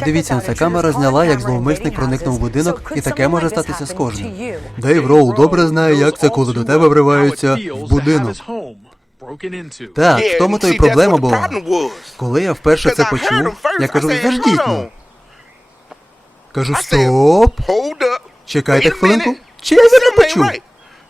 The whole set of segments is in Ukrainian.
Подивіться на це, камера зняла, як зловмисник проникнув у будинок, і таке може статися з кожним. Дейв Роул добре знає, як це, коли до тебе вриваються в будинок. Так, в тому то й проблема була. Коли я вперше це почув, я кажу, заждіть ну. Кажу, стоп, чекайте хвилинку. Чи я вірно почув?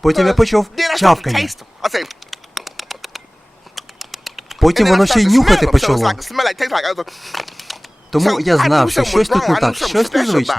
Потім я почув чавкання. Потім воно ще й нюхати почало. Тому я знав, що щось тут не так, щось незвичне.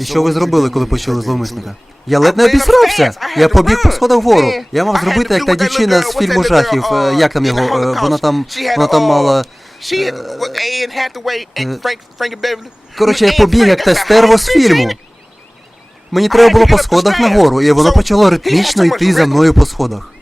І що ви зробили, коли почули зловмисника? Я ледь не обісрався. Я побіг по сходах вгору. Я мав зробити, як та дівчина з фільму жахів. е, Як там його? е, Вона там. Вона там мала. Коротше, я побіг, як те стерво з фільму. Мені треба було по сходах нагору, і воно почало ритмічно йти за мною по сходах.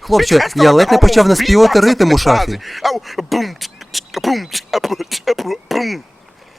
Хлопче, я ледь не почав наспівати ритм у шафі.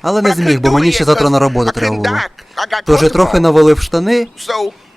Але не зміг, бо мені ще завтра на роботу треба було. Тож я трохи навалив штани,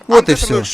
От і все.